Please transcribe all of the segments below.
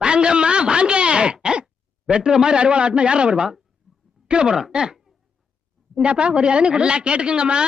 வாங்கம்மா வாங்க. வெட்டுற மாதிரி அறுவாள் ஆட்டினா யாரா வருவா? கீழே போடுறான் இந்தாப்பா ஒரு இளநீ கொடு. நல்லா கேட்டுக்குங்கம்மா.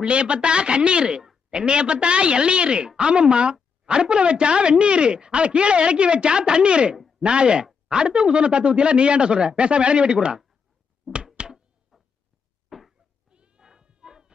உள்ளே பத்தா கண்ணீர் தென்னைய பத்தா இளநீர். ஆமாம்மா. அடுப்புல வச்சா வெந்நீர் அத கீழே இறக்கி வச்சா தண்ணீர். நாயே அடுத்தவங்க சொன்ன தத்துவத்தில நீ ஏன்டா சொல்ற? பேசாம இளநி வெட்டி கொடுறான்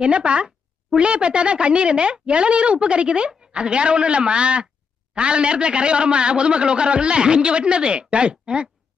என்னப்பா புள்ளைய பெத்தாதான் கண்ணீருன்னு? இளநீரும் உப்பு கறிக்குது அது வேற ஒண்ணும் இல்லம்மா. கால நேரத்துல கரையோரமா பொதுமக்கள் உட்காருவாங்கல்ல? அங்க வெட்டினது?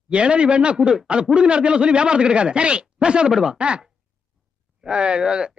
இளநி வேணா குடு. அதை புடுங்க நேரத்துல சொல்லி வியாபாரத்துக்கு எடுக்காத. சரி. பேசாத படுவா.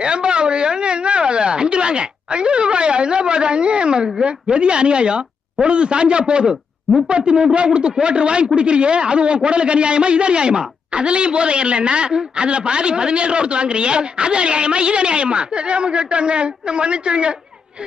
ஏன்பா ஒரு எண்ணெய் என்ன வேலை? அஞ்சு வாங்க அஞ்சு ரூபாயா? என்னப்பா இது அநியாயமா இருக்கு. எதிய அநியாயம்? பொழுது சாஞ்சா போது. முப்பத்தி மூணு ரூபா கொடுத்து கோட்டர் வாங்கி குடிக்கிறியே அது உன் குடலுக்கு அநியாயமா இது அநியாயமா? அதுலயும் போதை இல்லைன்னா அதுல பாதி பதினேழு ரூபா கொடுத்து வாங்குறியே அது அநியாயமா இது அநியாயமா? தெரியாம கேட்டாங்க. என்ன மன்னிச்சிருங்க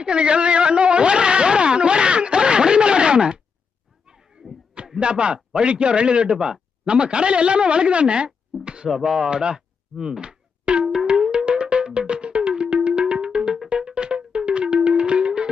எனக்கு இந்தாப்பா வழிக்கோ ரெள்ளி ரெட்டுப்பா நம்ம கடையில எல்லாமே வழக்குதானே? சபாடா ம்.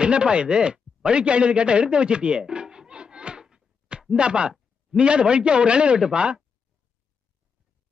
என்னப்பா இது? வழிக்கு எழுதி கேட்டா எடுத்து வச்சிட்டியே. இந்தாப்பா நீயாவது வழிக்க ஒரு எழுதி விட்டுப்பா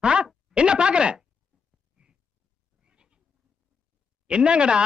ஆ? என்ன பாக்குற? என்னங்கடா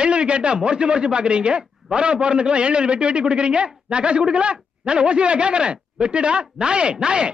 எள்ளு கேட்டா முறைச்சு முறைச்சு பாக்குறீங்க? வரவ போறதுக்கெல்லாம் எள்ளு வெட்டி வெட்டி கொடுக்குறீங்க? நான் காசு கொடுக்கல? நான் ஓசியா கேக்குறேன். வெட்டுடா. நாயே நாயே.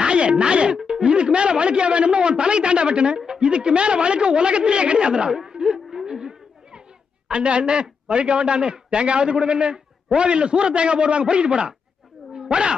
நாயே நாயே. இதுக்கு மேல வழக்கியா வேணும்னா உன் தலை தாண்டா வெட்டணும். இதுக்கு மேல வழக்கு உலகத்திலேயே கிடையாதுடா. அண்ணே அண்ணே வழிக்க வேண்டாம் அண்ணே. தேங்காவது கொடுங்கண்ணே கோவில்ல சூர தேங்காய் போடுவாங்க பொறிக்கிட்டு போடா. போடா.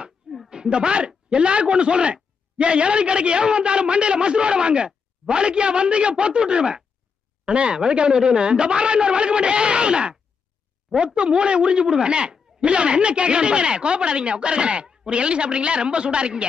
இந்த பார் எல்லாருக்கும் ஒண்ணு சொல்றேன். ஏன் இளநி கடைக்கு எவன் வந்தாலும் மண்டையில மசுரோட வாங்க. வழுக்கியா வந்தீங்க பொத்து விட்டுருவேன். அண்ணே வழக்காவன் விடுங்கண்ணே இந்த வாரம் இன்னொரு வழக்கு மாட்டேன். பொத்து மூளை உறிஞ்சு அவன் என்ன கேக்குறான் இருங்கண்ணே, கோவப்படாதீங்க உட்காருங்க ஒரு இளநீ சாப்பிடுறீங்களா? ரொம்ப சூடா இருக்கீங்க.